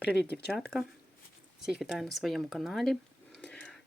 Привіт, дівчатка! Всіх вітаю на своєму каналі.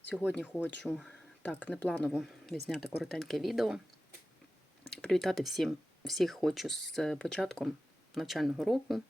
Сьогодні хочу так непланово відзняти коротеньке відео. Привітати всім, всіх хочу з початком навчального року,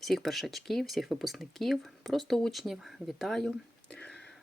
всіх першачків, всіх випускників, просто учнів. Вітаю!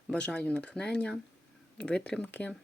Бажаю натхнення, витримки,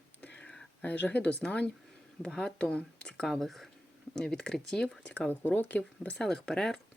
е, жаги до знань, багато цікавих відкриттів, цікавих уроків, веселих перерв.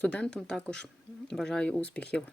Студентам також бажаю успіхів.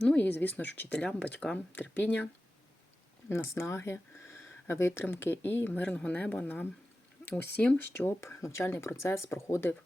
Ну і, звісно ж, вчителям, батькам терпіння, наснаги, витримки і мирного неба нам усім, щоб навчальний процес проходив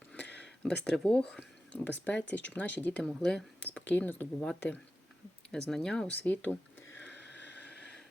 без тривог, в безпеці, щоб наші діти могли спокійно здобувати знання, освіту.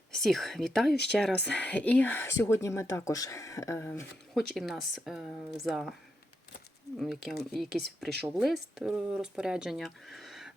Всіх вітаю ще раз. І сьогодні ми також, е, хоч і нас е, за якийсь прийшов лист е, розпорядження,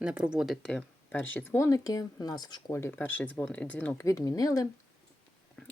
не проводити перші дзвоники. У нас в школі перший дзвінок відмінили.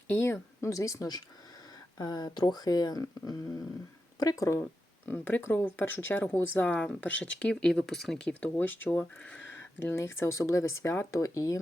І, ну, звісно ж, е, трохи прикро, прикро в першу чергу за першачків і випускників, того, що для них це особливе свято і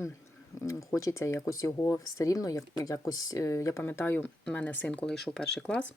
хочеться якось його все рівно, якось, е, я пам'ятаю, у мене син, коли йшов перший клас,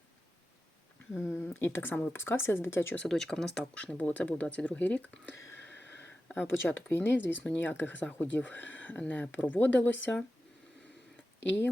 І так само випускався з дитячого садочка. В нас також не було. Це був 22-й рік. Е, Початок війни, звісно, ніяких заходів не проводилося. І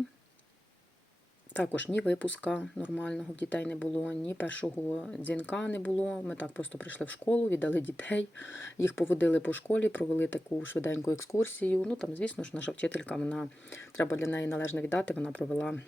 також ні випуска нормального в дітей не було, ні першого дзвінка не було. Ми так просто прийшли в школу, віддали дітей, їх поводили по школі, провели таку швиденьку екскурсію. Ну там, звісно ж, наша вчителька, вона треба для неї належно віддати. Вона провела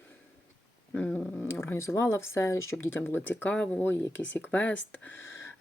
організувала все, щоб дітям було цікаво, якийсь і квест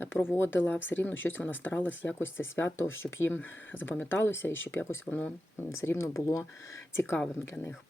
е, проводила. Все рівно щось вона старалась якось це свято, щоб їм запам'яталося і щоб якось воно все рівно було цікавим для них.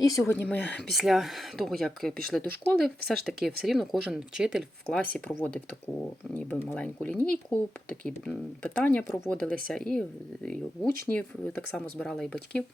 І сьогодні ми, після того, як пішли до школи, все ж таки все рівно кожен вчитель в класі проводив таку ніби маленьку лінійку, такі питання проводилися, і, і учнів так само збирала, і батьків.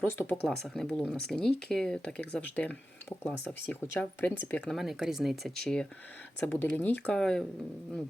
Просто по класах не було в нас лінійки, так як завжди, по класах всі. Хоча, в принципі, як на мене, яка різниця, чи це буде лінійка ну,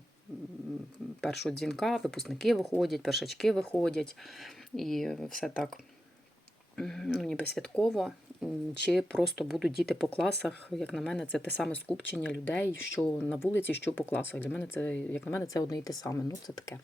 першого дзвінка, випускники виходять, першачки виходять, і все так ну, ніби святково. Чи просто будуть діти по класах, як на мене, це те саме скупчення людей, що на вулиці, що по класах. Для мене це, як на мене, це одне і те саме. Ну, це таке.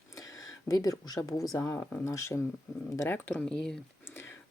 Вибір уже був за нашим директором і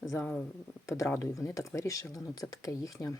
за педрадою. Вони так вирішили. Ну, це таке їхня,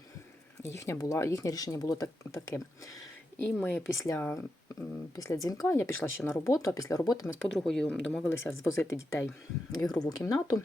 їхня була, їхнє рішення було так, таким. І ми після, після дзвінка я пішла ще на роботу, а після роботи ми з подругою домовилися звозити дітей в ігрову кімнату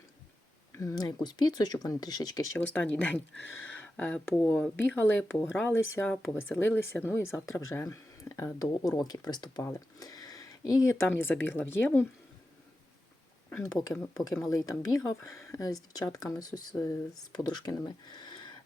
на якусь піцу, щоб вони трішечки ще в останній день е, побігали, погралися, повеселилися. Ну і завтра вже е, до уроків приступали. І там я забігла в Єву, поки, поки малий там бігав е, з дівчатками, з, з, з подружкинами.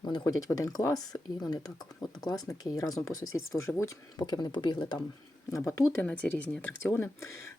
Вони ходять в один клас, і вони так, однокласники, і разом по сусідству живуть. Поки вони побігли там на батути, на ці різні атракціони.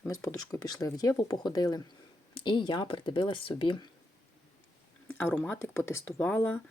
Ми з подружкою пішли в Єву, походили, і я придивилась собі ароматик, потестувала,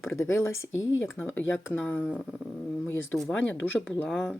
придивилась, і як на, як на е, моє здивування, дуже була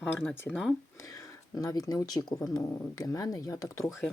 гарна ціна. Навіть неочікувано для мене, я так трохи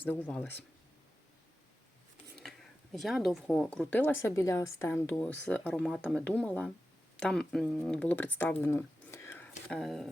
здивувалась. Я довго крутилася біля стенду з ароматами, думала. Там було представлено, е,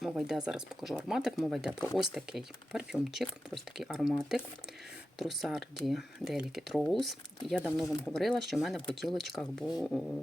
мова йде, зараз покажу ароматик, мова йде про ось такий парфюмчик, ось такий ароматик. Трусарді Delicate Rose. Я давно вам говорила, що в мене в хотілочках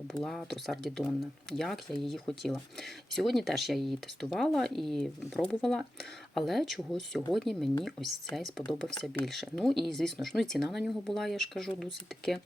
була Трусарді Донна. Як я її хотіла. Сьогодні теж я її тестувала і пробувала, але чогось сьогодні мені ось цей сподобався більше. Ну і звісно ж, ну і ціна на нього була, я ж кажу, досить таки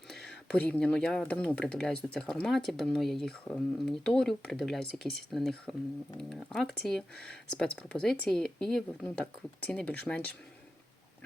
порівняно. Я давно придивляюсь до цих ароматів, давно я їх моніторю, придивляюсь якісь на них акції, спецпропозиції, і ну так ціни більш-менш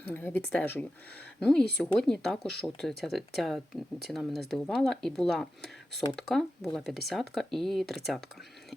відстежую. Ну і сьогодні також от ця, ця ціна мене здивувала. І була сотка, була 50 і 30.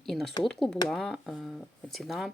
І на сотку була е, ціна,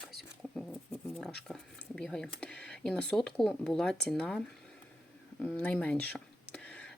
якась е, мурашка бігає. І на сотку була ціна найменша.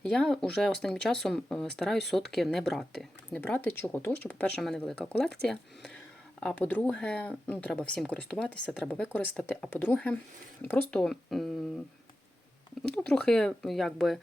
Я вже останнім часом е, стараюсь сотки не брати. Не брати чого? Тому що, по-перше, в мене велика колекція. А по-друге, ну, треба всім користуватися, треба використати. А по-друге, просто ну, трохи якби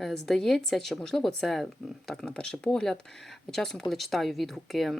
е, здається, чи можливо це так на перший погляд. Часом, коли читаю відгуки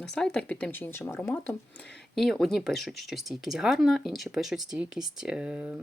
на сайтах під тим чи іншим ароматом, і одні пишуть, що стійкість гарна, інші пишуть, стійкість е,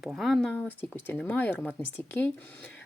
погана, стійкості немає, аромат не стійкий.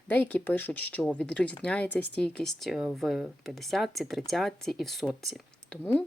Деякі пишуть, що відрізняється стійкість е, в 50, 30 і в сотці. Тому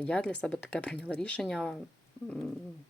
я для себе таке прийняла рішення.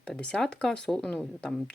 50, ну, там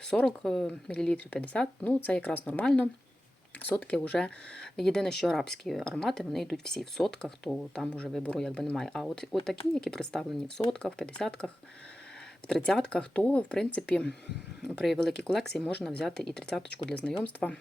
40 мл, 50, ну це якраз нормально. Сотки вже єдине, що арабські аромати вони йдуть всі в сотках, то там уже вибору якби немає. А от, от такі, які представлені в сотках, в 50-ках, в 30-ках, то в принципі при великій колекції можна взяти і 30-ку для знайомства,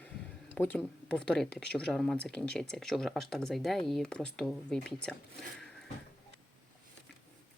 потім повторити, якщо вже аромат закінчиться, якщо вже аж так зайде і просто вип'ється.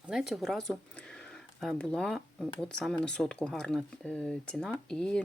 Але цього разу е, була от саме на сотку гарна е, ціна і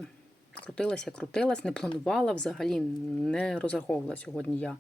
крутилася, крутилась, не планувала, взагалі не розраховувала сьогодні я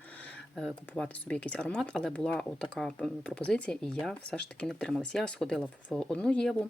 е, купувати собі якийсь аромат, але була отака пропозиція, і я все ж таки не втрималася. Я сходила в одну Єву,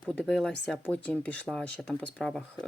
подивилася, потім пішла ще там по справах,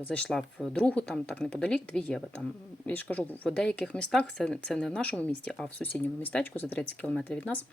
зайшла в другу, там так неподалік, дві Єви. Там. Я ж кажу, в деяких містах, це, це не в нашому місті, а в сусідньому містечку за 30 кілометрів від нас.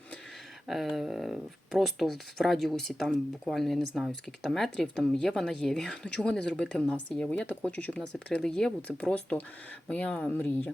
Просто в радіусі там буквально я не знаю скільки там метрів, там Єва на Єві. Ну чого не зробити в нас Єву? Я так хочу, щоб нас відкрили Єву. Це просто моя мрія.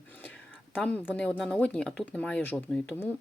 Там вони одна на одній, а тут немає жодної. Тому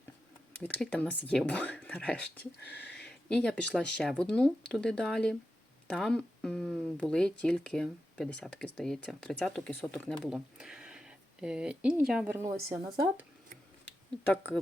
відкрийте в нас Єву нарешті. І я пішла ще в одну туди далі. Там були тільки 50-ки, здається, 30-ок і соток не було. Е, і я вернулася назад. Так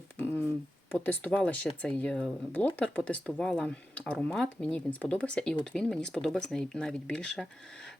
потестувала ще цей е, блотер, потестувала аромат, мені він сподобався, і от він мені сподобався навіть більше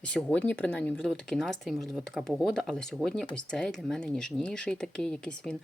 сьогодні, принаймні, можливо, такий настрій, можливо, така погода, але сьогодні ось цей для мене ніжніший такий, якийсь він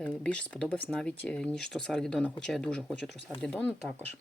е, більше сподобався навіть, е, ніж трусар Дідона, хоча я дуже хочу трусар Дідону також.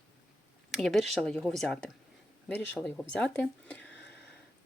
Я вирішила його взяти. Вирішила його взяти.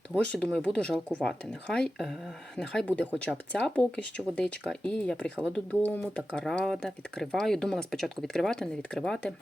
Того, що, думаю, буду жалкувати. Нехай е, нехай буде хоча б ця поки що водичка. І я приїхала додому, така рада, відкриваю. Думала спочатку відкривати, не відкривати.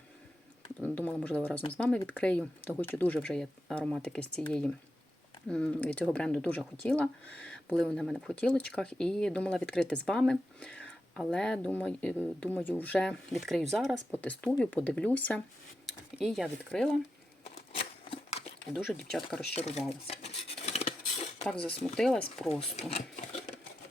Думала, можливо, разом з вами відкрию, того що дуже вже є ароматики з цієї від цього бренду дуже хотіла. Були вони в мене в хотілочках, і думала відкрити з вами. Але думаю, е, думаю, вже відкрию зараз, потестую, подивлюся. І я відкрила. І дуже дівчатка розчарувалася. Так засмутилась просто.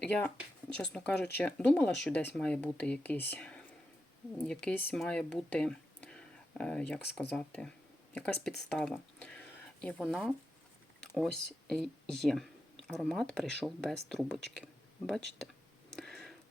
Я, чесно кажучи, думала, що десь має бути якийсь, якийсь має бути, е, як сказати, якась підстава. І вона ось і є. Аромат прийшов без трубочки. Бачите?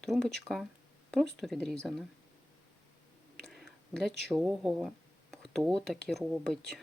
Трубочка просто відрізана. Для чого? Хто такі робить?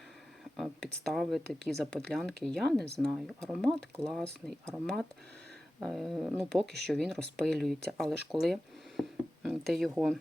Підстави такі заподлянки, я не знаю. Аромат класний, аромат, е, ну, поки що він розпилюється, але ж коли ти його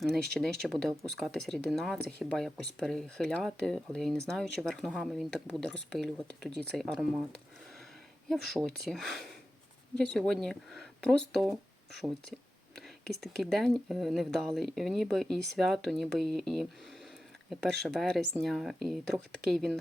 нижче-нижче буде опускатись рідина, це хіба якось перехиляти, але я й не знаю, чи верх ногами він так буде розпилювати тоді цей аромат. Я в шоці. Я сьогодні просто в шоці. Якийсь такий день е, невдалий, ніби і свято, ніби і. І 1 вересня, і трохи такий він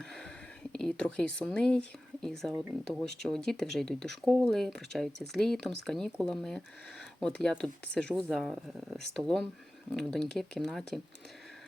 і трохи сумний, і за того, що діти вже йдуть до школи, прощаються з літом, з канікулами. От я тут сижу за е, столом доньки в кімнаті.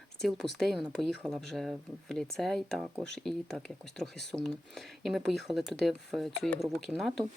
Стіл пустий, вона поїхала вже в ліцей також, і так якось трохи сумно. І ми поїхали туди, в цю ігрову кімнату.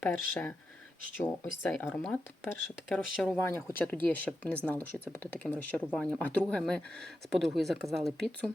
Перше що ось цей аромат, перше таке розчарування, хоча тоді я ще не знала, що це буде таким розчаруванням. А друге, ми з подругою заказали піцу.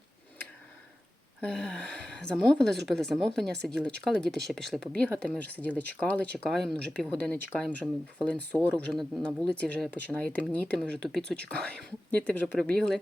Замовили, зробили замовлення, сиділи, чекали, діти ще пішли побігати. Ми вже сиділи, чекали, чекаємо, ну вже півгодини чекаємо, вже хвилин 40, вже на вулиці вже починає темніти, ми вже ту піцу чекаємо. Діти вже прибігли,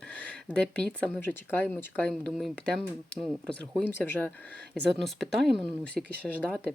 де піца, ми вже чекаємо, чекаємо, думаємо, підемо, ну, розрахуємося вже і заодно спитаємо, ну, скільки ще ждати.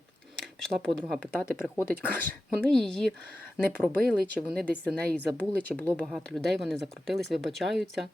Пішла подруга питати, приходить, каже, вони її не пробили, чи вони десь за неї забули, чи було багато людей, вони закрутились, вибачаються.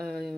Е,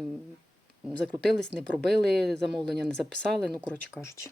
закрутились, не пробили, замовлення не записали, ну, коротше кажучи,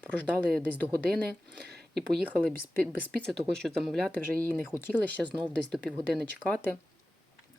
прождали десь до години. І поїхали без, пі- без піци, того що замовляти вже її не хотіли ще знов десь до півгодини чекати.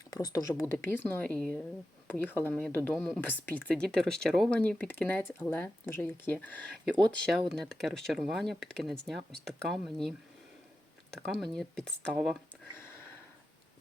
Просто вже буде пізно і поїхали ми додому без піци. Діти розчаровані під кінець, але вже як є. І от ще одне таке розчарування під кінець дня. Ось така мені, така мені підстава.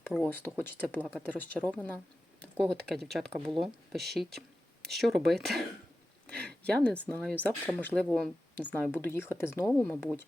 Просто хочеться плакати, розчарована. У кого таке дівчатка було? Пишіть, що робити. Я не знаю. Завтра, можливо, не знаю, буду їхати знову, мабуть,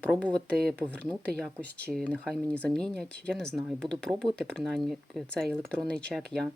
пробувати повернути якось, чи нехай мені замінять. Я не знаю. Буду пробувати, принаймні, е, цей електронний чек я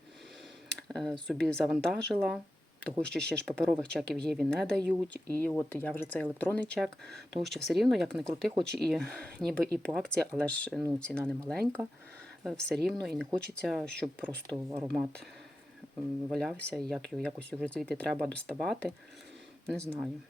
е, собі завантажила. Того, що ще ж паперових чеків Єві не дають. І от я вже цей електронний чек, тому що все рівно, як не крути, хоч і ніби і по акції, але ж ну, ціна не маленька, е, все рівно і не хочеться, щоб просто аромат валявся, і як його якось його звідти треба доставати. Не знаю.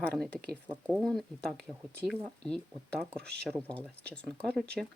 Гарний такий флакон, і так я хотіла, і отак розчарувалась, чесно кажучи.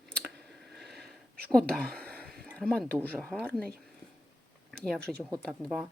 Шкода. Аромат дуже гарний. Я вже його так два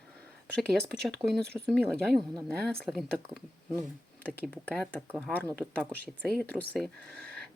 пшики. Я спочатку і не зрозуміла. Я його нанесла, він так, ну, такий букет, так гарно. Тут також і цитруси,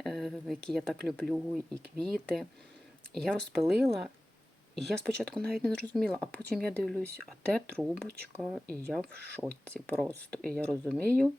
е, які я так люблю, і квіти. І я розпилила, і я спочатку навіть не зрозуміла, а потім я дивлюсь, а де трубочка, і я в шоці просто. І я розумію,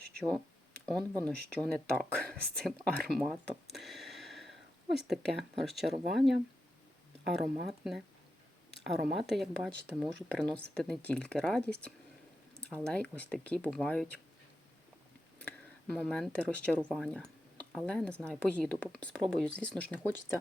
що он воно що не так з цим ароматом. Ось таке розчарування ароматне. Аромати, як бачите, можуть приносити не тільки радість, але й ось такі бувають моменти розчарування. Але не знаю, поїду, спробую. Звісно ж, не хочеться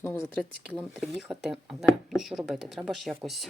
знову за 30 кілометрів їхати, але ну що робити? Треба ж якось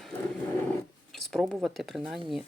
спробувати, принаймні,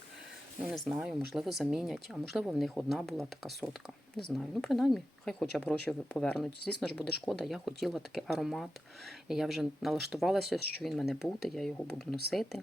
ну не знаю, можливо, замінять, а можливо, в них одна була така сотка. Не знаю. Ну, принаймні, хай хоча б гроші повернуть. Звісно ж, буде шкода. Я хотіла такий аромат. І я вже налаштувалася, що він мене буде, я його буду носити.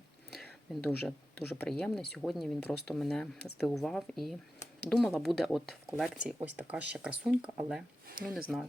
Він дуже, дуже приємний. Сьогодні він просто мене здивував і думала, буде от в колекції ось така ще красунька, але ну не знаю.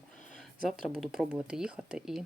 Завтра буду пробувати їхати і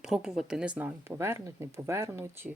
пробувати, не знаю, повернуть, не повернуть,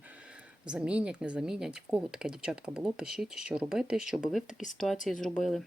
замінять, не замінять. В кого таке дівчатка було, пишіть, що робити, що би ви в такій ситуації зробили.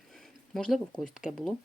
Можливо, в когось таке було.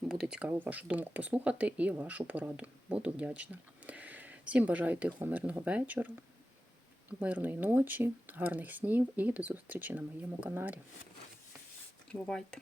Буде цікаво вашу думку послухати і вашу пораду. Буду вдячна. Всім бажаю тихого, мирного вечора, мирної ночі, гарних снів і до зустрічі на моєму каналі. Бувайте!